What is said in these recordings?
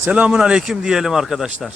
Selamun aleyküm diyelim arkadaşlar.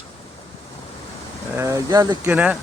Ee, geldik gene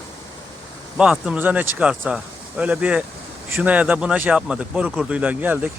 bahtımıza ne çıkarsa. Öyle bir şuna ya da buna şey yapmadık. Boru kurduyla geldik.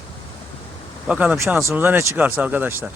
Bakalım şansımıza ne çıkarsa arkadaşlar.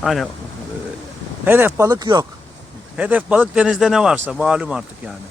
Hani e, hedef balık yok. Hedef balık denizde ne varsa malum artık yani.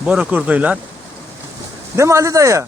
Boru kurduyla. Değil mi Ali dayı?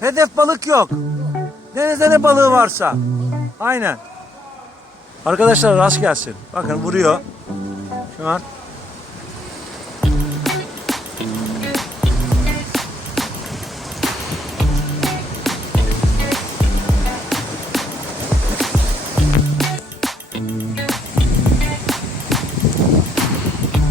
Hedef balık yok. Denizde ne balığı varsa. Aynen. Arkadaşlar rast gelsin. Bakın vuruyor. Şu an.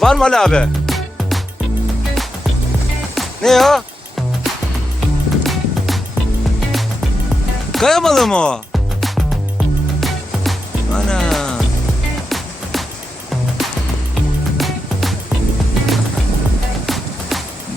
Var mı Ali abi? Ne o? Kaya mı o? Ana.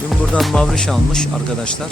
Dün buradan mavriş almış arkadaşlar.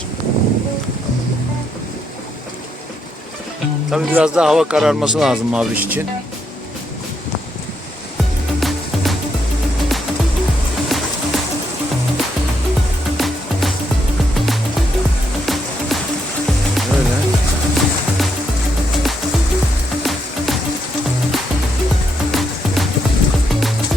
Tabii biraz daha hava kararması lazım mavriş için.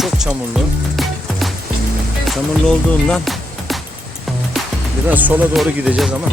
Çok çamurlu. Çamurlu olduğundan biraz sola doğru gideceğiz ama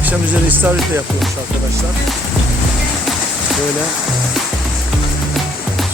akşam üzeri istavritle yapıyormuş arkadaşlar. Böyle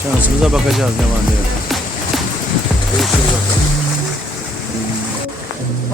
şansımıza bakacağız ne var ne yok. Görüşürüz bakalım.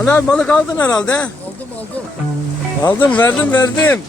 Ali abi balık aldın herhalde. Aldım aldım. Aldım verdim verdim.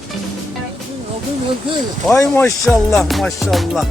Aldım aldım. Ay maşallah maşallah.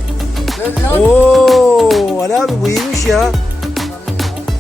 Oo Ali abi bu iyiymiş ya.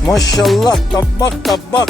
Maşallah tabak tabak.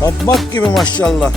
Tabak gibi maşallah.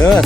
Evet.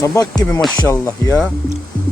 Tabak gibi maşallah ya.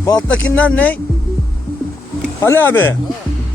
Bu alttakiler ne? Ali abi.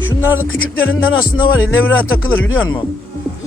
Şunlar da küçüklerinden aslında var ya levreğe takılır biliyor musun?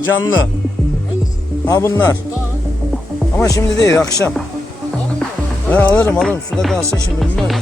Canlı. Ha bunlar. Ama şimdi değil akşam. Ben alırım alırım suda kalsın şimdi bunlar.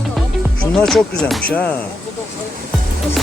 Şunlar çok güzelmiş ha.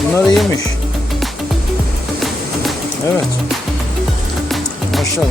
Şunlar iyiymiş. Evet. Maşallah.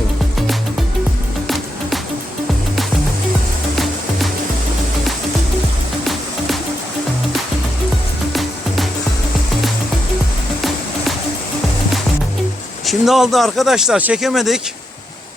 Şimdi aldı arkadaşlar çekemedik.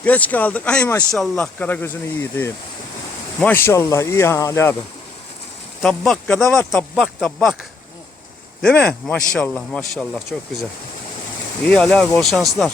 Geç kaldık. Ay maşallah kara gözünü yiyeyim. Maşallah iyi ha Ali abi. Tabak kadar var tabak tabak. Değil mi? Maşallah maşallah çok güzel. İyi Ali abi bol şanslar.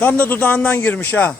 Tam da dudağından girmiş ha.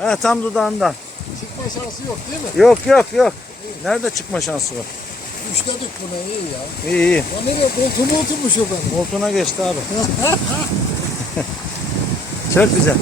Evet. He tam dudağından. Çıkma şansı yok değil mi? Yok yok yok. Nerede çıkma şansı var? Üçledik buna iyi ya. İyi iyi. Ya nereye koltuğuma oturmuş o benim. Koltuğuna geçti abi. Çok güzel.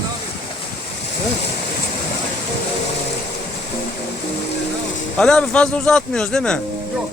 Ali abi fazla uzatmıyoruz değil mi? Yok.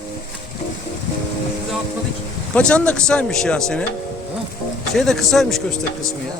Paçan da kısaymış ya senin. Şey de kısaymış göster kısmı ya.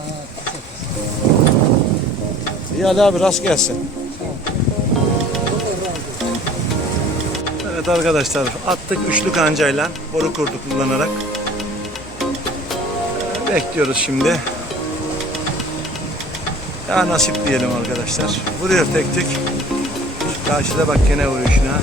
İyi Ali abi rast gelsin. Evet arkadaşlar attık üçlü kancayla boru kurduk kullanarak. Bekliyoruz şimdi. Ya nasip diyelim arkadaşlar. Vuruyor tek tek. Karşıda bak gene vuruyor şuna.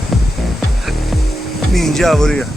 Ninja vuruyor.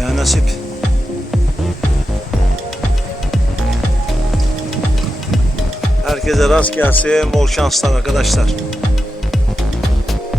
Ya. Herkese rast gelsin. Bol şanslar arkadaşlar.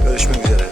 Görüşmek üzere.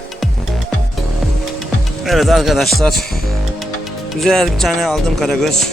Evet arkadaşlar. Güzel bir tane aldım karagöz.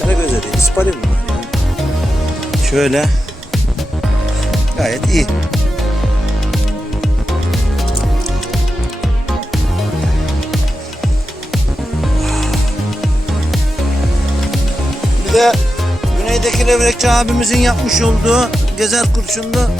Karagöz de değil. Ya? Şöyle. Gayet iyi. Bir de güneydeki levrekçi abimizin yapmış olduğu gezer kurşunlu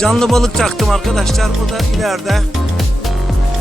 canlı balık taktım arkadaşlar. Bu da ileride.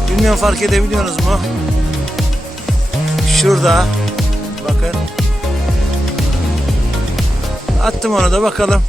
Bilmiyorum fark edebiliyorsunuz mu? Şurada. Bakın. Attım onu da bakalım.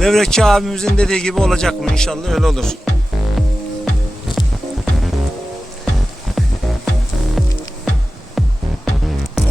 Levrekçi abimizin dediği gibi olacak mı? İnşallah öyle olur.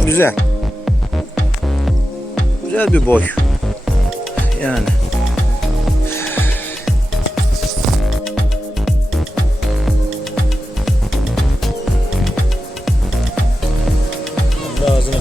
Güzel. Güzel bir boy. Yani.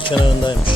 Kenarındaymış.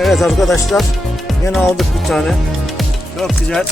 Evet arkadaşlar yine aldık bir tane. Çok güzel.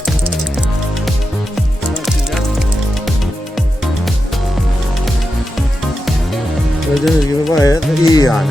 Gördüğünüz gibi bayağı iyi yani.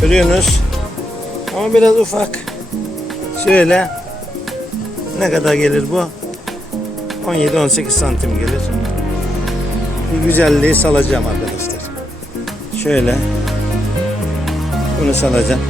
Görüyorsunuz. Ama biraz ufak. Şöyle ne kadar gelir bu? 17-18 santim gelir. Bir güzelliği salacağım arkadaşlar. Şöyle bunu salacağım.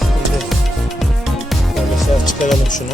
Şimdi mesela çıkaralım şunu.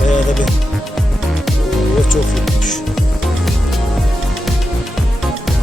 Bayağı da bir Oo, çok yutmuş.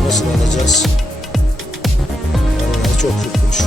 Nasıl alacağız? Vallahi çok yutmuş.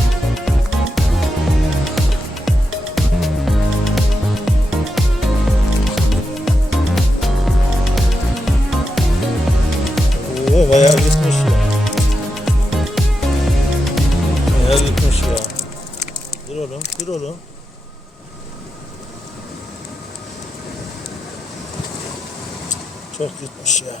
Çok yutmuş ya.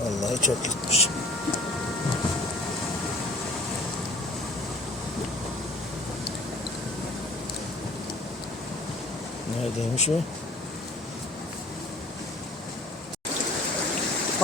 Vallahi çok yutmuş. Neredeymiş o?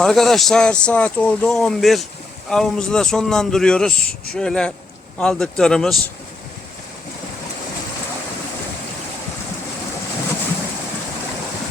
Arkadaşlar saat oldu 11. Avımızı da sonlandırıyoruz. Şöyle aldıklarımız.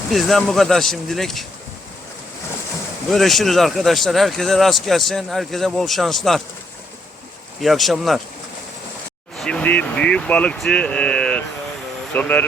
Bizden bu kadar şimdilik. Görüşürüz arkadaşlar. Herkese rast gelsin. Herkese bol şanslar. İyi akşamlar. Şimdi büyük balıkçı e, Somer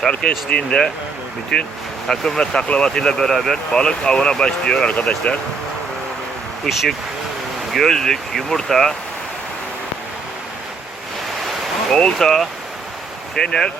şarkı eşliğinde bütün takım ve taklavatıyla beraber balık avına başlıyor arkadaşlar. Işık, gözlük, yumurta, olta, fener,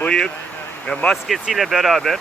bıyık ve maskesiyle beraber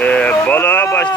e, balığa baş...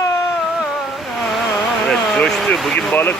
Evet coştu. Bugün balık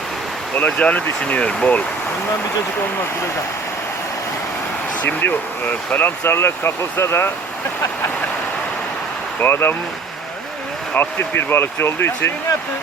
olacağını düşünüyor bol. Bundan bir çocuk olmaz bileceksin. Şimdi e, karamsarlık kapılsa da bu adam aktif bir balıkçı olduğu Sen için şeyini yaptın.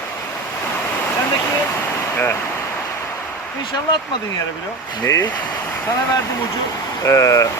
Sendeki he, inşallah atmadın yere bile. neyi? Sana verdim ucu. E,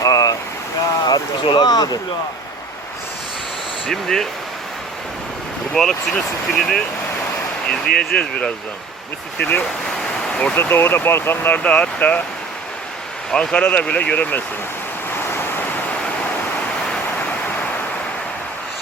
a, Ya, Atmış olabilir de. Şimdi bu balıkçının stilini izleyeceğiz birazdan. Bu stili Orta Doğu'da, Balkanlarda hatta Ankara'da bile göremezsiniz.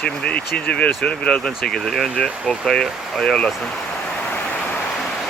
Şimdi ikinci versiyonu birazdan çekeceğiz. Önce oltayı ayarlasın.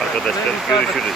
Arkadaşlar görüşürüz.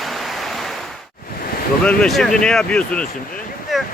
Robert Bey şimdi ne yapıyorsunuz şimdi? Şimdi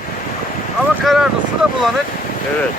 hava karardı. Su da bulanık. Evet.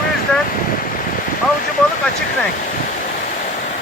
Bu yüzden avcı balık açık renk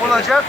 olacak.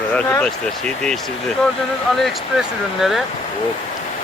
Evet arkadaşlar şeyi değiştirdi. Gördüğünüz AliExpress ürünleri. Oh,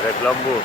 reklam bu.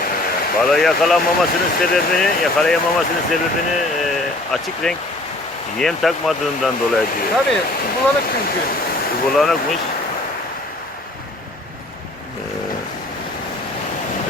Ee, balığı yakalanmamasının sebebini, yakalayamamasının sebebini e, açık renk yem takmadığından dolayı diyor. Tabii, bulanık çünkü. Su bulanıkmış. Ee,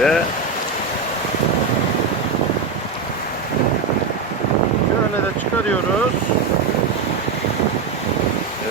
ve şöyle de çıkarıyoruz.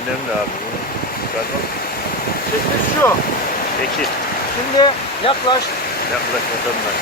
Önemli abi. Şekli şu. Peki. Şimdi yaklaş. Yaklaş vatandaş.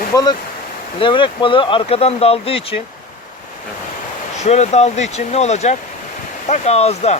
Bu balık levrek balığı arkadan daldığı için şöyle daldığı için ne olacak? Tak ağızda.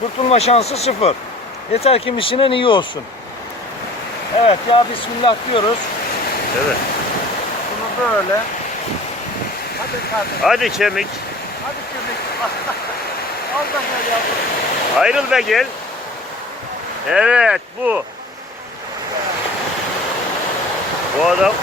Kurtulma şansı sıfır. Yeter ki misinen iyi olsun. Evet ya bismillah diyoruz. Evet. Bunu böyle. Hadi kardeşim. Hadi kemik. Hadi köpek. Ayrıl ve gel. Evet bu. Bu adam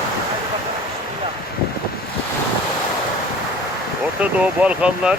Orta Doğu Balkanlar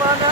Bana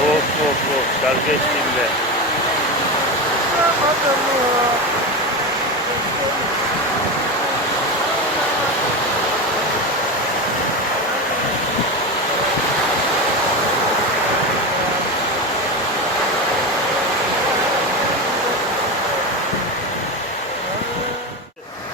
Of of of şarkı eşliğinde.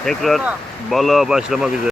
Tekrar balığa başlamak üzere.